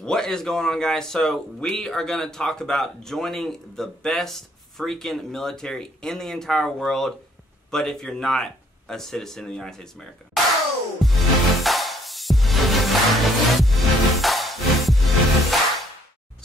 What is going on, guys? So, we are going to talk about joining the best freaking military in the entire world, but if you're not a citizen of the United States of America.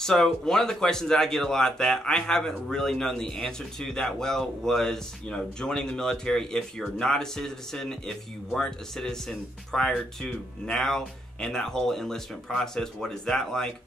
So one of the questions that I get a lot that I haven't really known the answer to that well was, you know, joining the military if you're not a citizen, if you weren't a citizen prior to now, and that whole enlistment process, what is that like?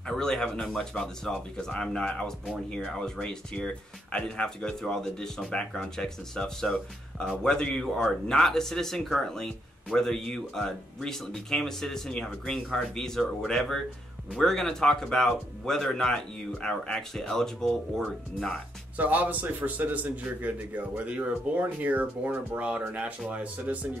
I really haven't known much about this at all because I'm not, I was born here, I was raised here, I didn't have to go through all the additional background checks and stuff. So uh, whether you are not a citizen currently, whether you uh, recently became a citizen, you have a green card, visa, or whatever, we're going to talk about whether or not you are actually eligible or not. So obviously for citizens, you're good to go. Whether you were born here, born abroad, or naturalized citizen, you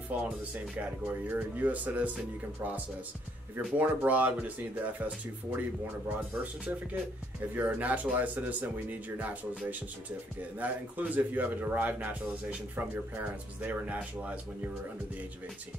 fall into the same category. You're a U.S. citizen, you can process. If you're born abroad, we just need the FS-240 born abroad birth certificate. If you're a naturalized citizen, we need your naturalization certificate. And that includes if you have a derived naturalization from your parents because they were naturalized when you were under the age of 18.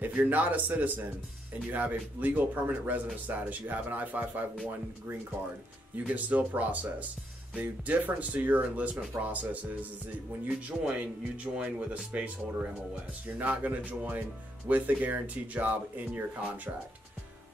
If you're not a citizen and you have a legal permanent resident status, you have an I-551 green card, you can still process. The difference to your enlistment process is, is that when you join, you join with a space holder MOS. You're not going to join with a guaranteed job in your contract.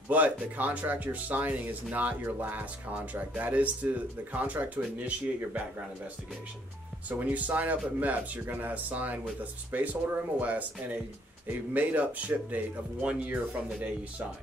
But the contract you're signing is not your last contract. That is to the contract to initiate your background investigation. So when you sign up at MEPS, you're going to sign with a space holder MOS and a a made up ship date of one year from the day you sign.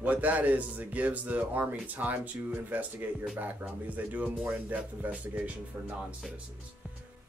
What that is, is it gives the Army time to investigate your background because they do a more in depth investigation for non citizens.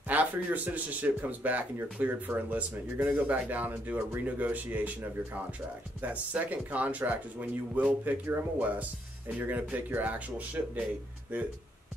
After your citizenship comes back and you're cleared for enlistment, you're going to go back down and do a renegotiation of your contract. That second contract is when you will pick your MOS and you're going to pick your actual ship date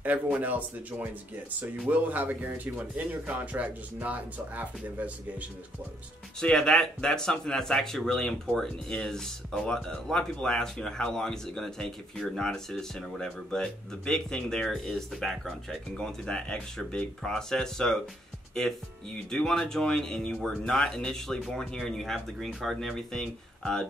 everyone else that joins gets. So you will have a guaranteed one in your contract, just not until after the investigation is closed. So yeah, that that's something that's actually really important. Is a lot a lot of people ask, you know, how long is it going to take if you're not a citizen or whatever. But the big thing there is the background check and going through that extra big process. So if you do want to join and you were not initially born here and you have the green card and everything, uh,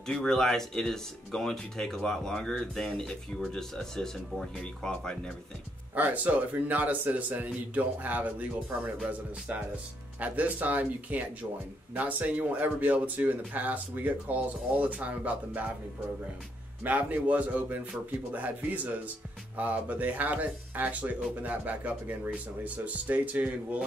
do realize it is going to take a lot longer than if you were just a citizen born here, you qualified and everything. All right, so if you're not a citizen and you don't have a legal permanent resident status, at this time, you can't join. Not saying you won't ever be able to. In the past, we get calls all the time about the MAVNI program. MAVNI was open for people that had visas, uh, but they haven't actually opened that back up again recently. So stay tuned. We'll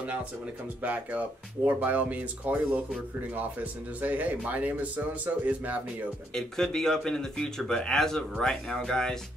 announce it when it comes back up. Or by all means, call your local recruiting office and just say, hey, my name is so and so. Is MAVNI open? It could be open in the future, but as of right now, guys,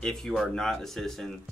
if you are not a citizen,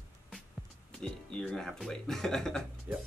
you're going to have to wait. yep.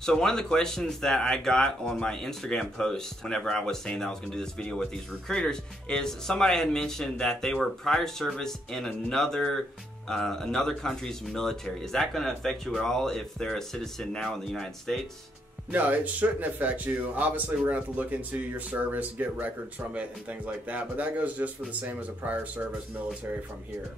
So one of the questions that I got on my Instagram post whenever I was saying that I was going to do this video with these recruiters is somebody had mentioned that they were prior service in another uh, another country's military. Is that going to affect you at all if they're a citizen now in the United States? No, it shouldn't affect you. Obviously, we're going to have to look into your service, get records from it, and things like that. But that goes just for the same as a prior service military from here.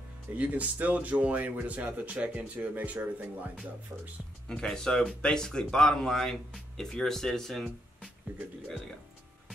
You can still join. We're just going to have to check into it, make sure everything lines up first. Okay, so basically, bottom line, if you're a citizen, you're good to go. Good to go.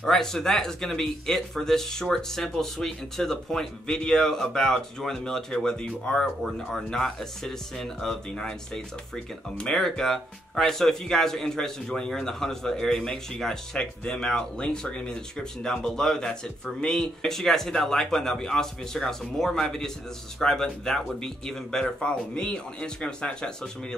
All right, so that is going to be it for this short, simple, sweet, and to the point video about joining the military, whether you are or are not a citizen of the United States of freaking America. All right, so if you guys are interested in joining, you're in the Huntersville area, make sure you guys check them out. Links are going to be in the description down below. That's it for me. Make sure you guys hit that like button. That would be awesome. If you check out some more of my videos, hit the subscribe button. That would be even better. Follow me on Instagram, Snapchat, social media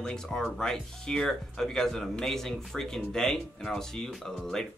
links are right here. I hope you guys have an amazing freaking day, and I will see you later.